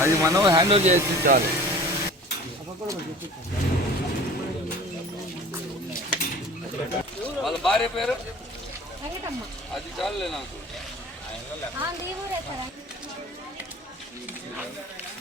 అది మనం హ్యాండిల్ చేసి చాలు. వాళ్ళ భార్య పేరు? అది చాలులే నాకు.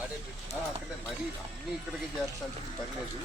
అక్కడే మరి అన్ని ఇక్కడికి చేర్చాల్సిన పని లేదు.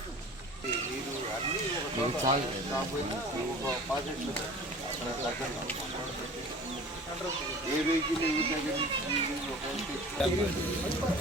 మీరు అన్ని ఒక చోట కాకపోయినా ఒక పాకెట్లు అక్కడ పెట్టండి. ఏ వెహికల్ ఏ దగ్గర నుంచి ఈ వెహికల్ ఒక వెహికల్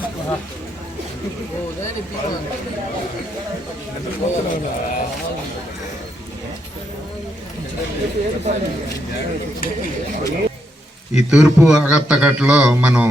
ఈ తూర్పు అగత్తగట్లో మనం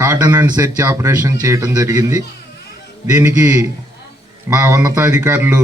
కాటన్ అండ్ సెర్చ్ ఆపరేషన్ చేయటం జరిగింది. దీనికి మా ఉన్నతాధికారులు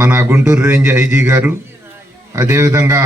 మన గుంటూరు రేంజ్ ఐజీ గారు అదేవిధంగా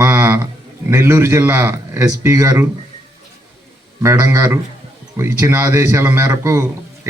మా నెల్లూరు జిల్లా ఎస్పీ గారు మేడం గారు ఇచ్చిన ఆదేశాల మేరకు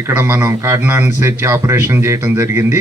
ఇక్కడ మనం కాటనాన్ అండ్ సెర్చ్ ఆపరేషన్ చేయటం జరిగింది.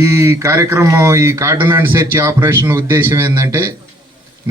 ఈ కార్యక్రమం ఈ కాటనాన్ అండ్ సెర్చ్ ఆపరేషన్ ఉద్దేశం ఏంటంటే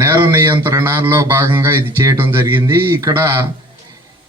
నేర నియంత్రణలో భాగంగా ఇది చేయటం జరిగింది. ఇక్కడ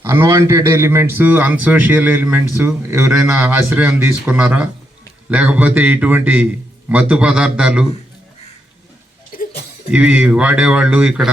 అన్వాంటెడ్ ఎలిమెంట్స్ అన్సోషియల్ ఎలిమెంట్స్ ఎవరైనా ఆశ్రయం తీసుకున్నారా? లేకపోతే ఇటువంటి మత్తు పదార్థాలు ఇవి వాడేవాళ్ళు ఇక్కడ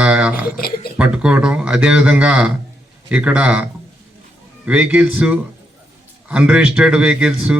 పట్టుకోవడం అదేవిధంగా ఇక్కడ vehicles unregistered vehicles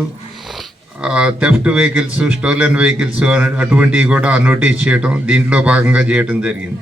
theft vehicles stolen vehicles అటువంటివి కూడా నోటీస్ చేయటం దీంట్లో భాగంగా చేయటం జరిగింది.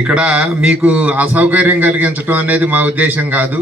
ఇక్కడ మీకు అసౌకర్యం కలిగించడం అనేది మా ఉద్దేశం కాదు.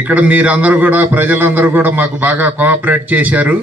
ఇక్కడ మీరందరూ కూడా ప్రజలందరూ కూడా మాకు బాగా కోఆపరేట్ చేశారు.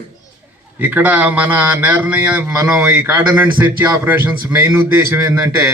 ఇక్కడ మన నిర్ణయం మనం ఈ cordon and search operations main ఉద్దేశం ఏంటంటే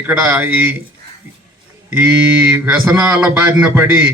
ఇక్కడ ఈ ఈ వ్యసనాల బారిన పడి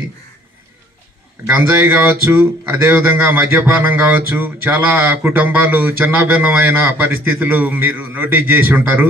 గంజాయి కావచ్చు అదేవిధంగా మద్యపానం కావచ్చు చాలా కుటుంబాలు చిన్నాభిన్నమైన పరిస్థితులు మీరు నోటీస్ చేసి ఉంటారు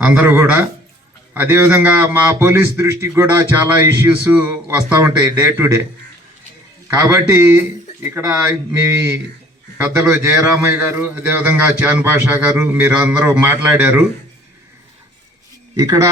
అందరూ కూడా. అదేవిధంగా మా పోలీస్ దృష్టికి కూడా చాలా ఇష్యూస్ వస్తూ ఉంటాయి డే టు డే. కాబట్టి ఇక్కడ మీ పెద్దలు జయరామయ్య గారు అదేవిధంగా చాన్ బాషా గారు మీరు అందరూ మాట్లాడారు. ఇక్కడ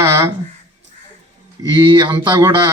ఈ అంతా కూడా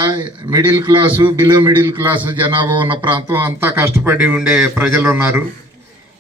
middle class below middle class జనాభా ఉన్న ప్రాంతం అంతా కష్టపడి ఉండే ప్రజలు ఉన్నారు.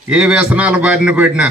ఏ వ్యసనాల బారిన పడినా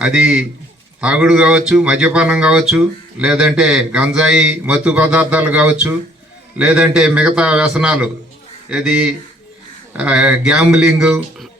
అది తాగుడు కావచ్చు మద్యపానం కావచ్చు లేదంటే గంజాయి మత్తు పదార్థాలు కావచ్చు లేదంటే మిగతా వ్యసనాలు ఇది గ్యాంబ్లింగ్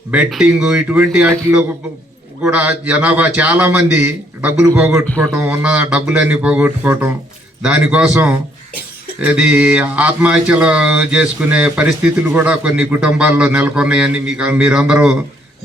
బెట్టింగ్ ఇటువంటి వాటిలో కూడా జనాభా చాలామంది డబ్బులు పోగొట్టుకోవటం ఉన్న డబ్బులన్నీ పోగొట్టుకోవటం దానికోసం ఇది ఆత్మహత్యలు చేసుకునే పరిస్థితులు కూడా కొన్ని కుటుంబాల్లో నెలకొన్నాయని మీకు మీరందరూ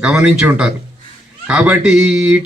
గమనించి ఉంటారు. కాబట్టి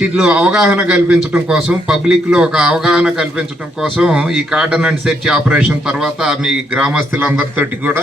వీటిలో అవగాహన కల్పించడం కోసం పబ్లిక్లో ఒక అవగాహన కల్పించడం కోసం ఈ కార్డన్ అండ్ సెర్చ్ ఆపరేషన్ తర్వాత మీ గ్రామస్తులందరితోటి కూడా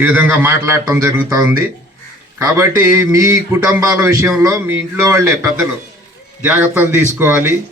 ఈ విధంగా మాట్లాడటం జరుగుతూ ఉంది. కాబట్టి మీ కుటుంబాల విషయంలో మీ ఇంట్లో వాళ్ళే పెద్దలు జాగ్రత్తలు తీసుకోవాలి.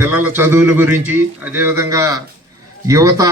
పిల్లల చదువుల గురించి అదేవిధంగా యువత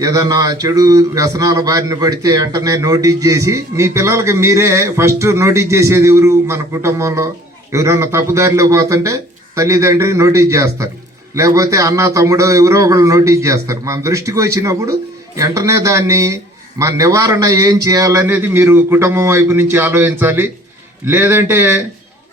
ఏదన్నా చెడు వ్యసనాల బారిన పడితే వెంటనే నోటీస్ చేసి మీ పిల్లలకి మీరే ఫస్ట్ నోటీస్ చేసేది ఎవరు? మన కుటుంబంలో ఎవరన్నా తప్పుదారిలో పోతుంటే తల్లిదండ్రి నోటీస్ చేస్తారు. లేకపోతే అన్న తమ్ముడు ఎవరో ఒకళ్ళు నోటీస్ చేస్తారు. మన దృష్టికి వచ్చినప్పుడు వెంటనే దాన్ని మన నివారణ ఏం చేయాలనేది మీరు కుటుంబం వైపు నుంచి ఆలోచించాలి. లేదంటే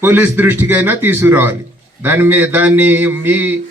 పోలీస్ దృష్టికైనా తీసుకురావాలి. దాని మీ దాన్ని మీ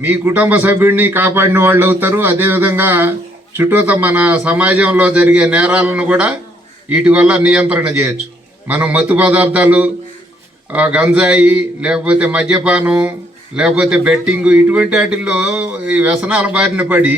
మీ కుటుంబ సభ్యుడిని కాపాడిన వాళ్ళు అవుతారు. అదేవిధంగా చుట్టూత మన సమాజంలో జరిగే నేరాలను కూడా వీటి వల్ల నియంత్రణ చేయొచ్చు. మనం మత్తు పదార్థాలు గంజాయి లేకపోతే మద్యపానం లేకపోతే బెట్టింగ్ ఇటువంటి వాటిల్లో ఈ వ్యసనాల బారిన పడి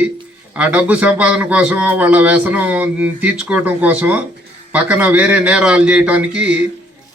ఆ డబ్బు సంపాదన కోసం వాళ్ళ వ్యసనం తీర్చుకోవటం కోసం పక్కన వేరే నేరాలు చేయటానికి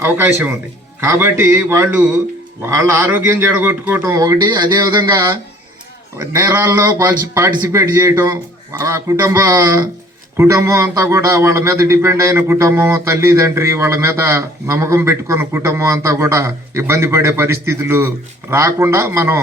అవకాశం ఉంది. కాబట్టి వాళ్ళు వాళ్ళ ఆరోగ్యం జడగొట్టుకోవటం ఒకటి అదేవిధంగా నేరాల్లో పాల్సి పార్టిసిపేట్ చేయటం ఆ కుటుంబ కుటుంబం అంతా కూడా వాళ్ళ మీద డిపెండ్ అయిన కుటుంబం తల్లి తండ్రి వాళ్ళ మీద నమ్మకం పెట్టుకున్న కుటుంబం అంతా కూడా ఇబ్బంది పడే పరిస్థితులు రాకుండా మనం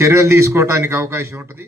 చర్యలు తీసుకోవటానికి అవకాశం ఉంటుంది.